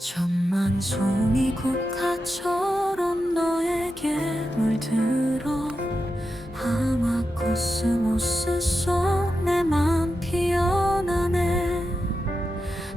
천만 송이 국화처럼 너에게 물들어. 하마 코스모스 속내맘 피어나네.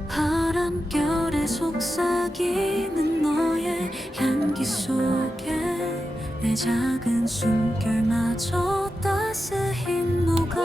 바람결에 속삭이는 너의 향기 속에 내 작은 숨결마저 따스히 녹아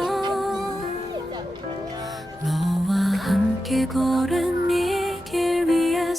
너와 함께 걸은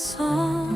위에서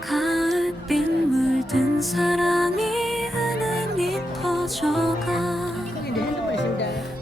가을빛 물든 사랑이 은은히 퍼져가.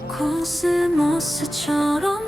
코스모스처럼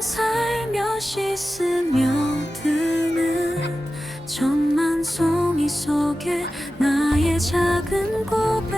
살며시 스며드는 천만 송이 속에 나의 작은 고백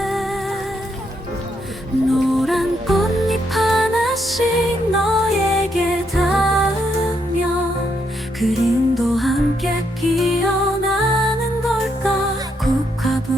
노란 꽃잎 하나씩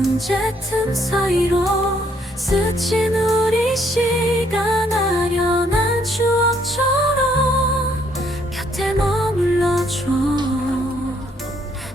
분재 틈 사이로 스친 우리 시간 아련한 추억처럼 곁에 머물러줘.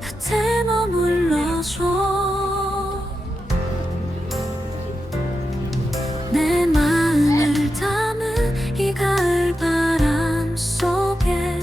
곁에 머물러줘. 내 마음을 담은 이 가을 바람 속에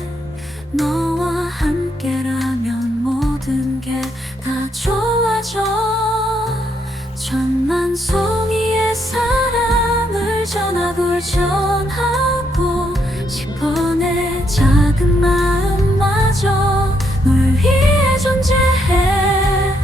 너와 함께라면 모든 게 다 좋아져 천만 송이의 사랑을 전하고 전하고 싶어 내 작은 마음마저 널 위해 존재해.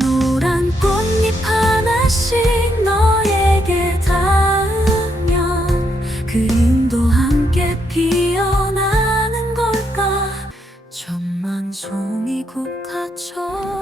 노란 꽃잎 하나씩 너에게 닿으면 그림도 함께 피어나는 걸까? 천만 송이 국화처럼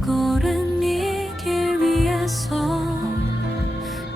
걸은 이길 위에서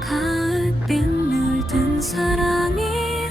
가을빛 물든 사랑이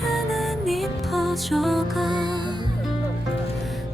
은은히 퍼져가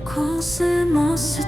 코스모스처럼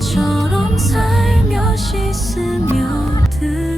살며시 스며드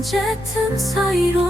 국화 분재 틈 사이로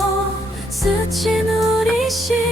스친 우리 시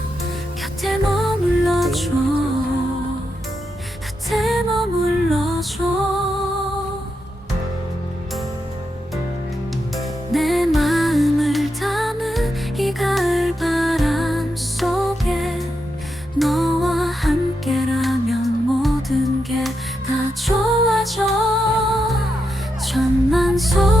천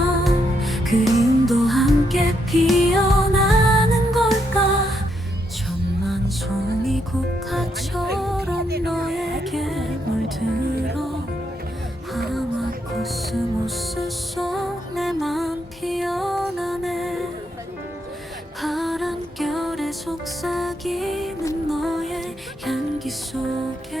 속삭이는 너의 향기 속에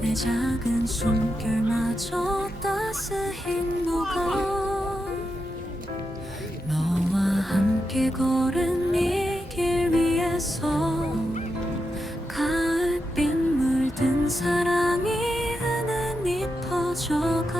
내 작은 숨결마저 따스히 녹아 너와 함께 걸은 이 길 위에서 가을빛 물든 사랑이 은은히 퍼져가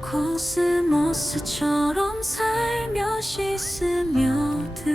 코스모스처럼 살며시 스며드는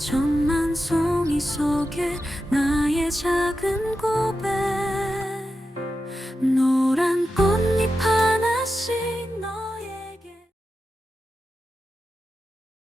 천만 송이 속에 나의 작은 고백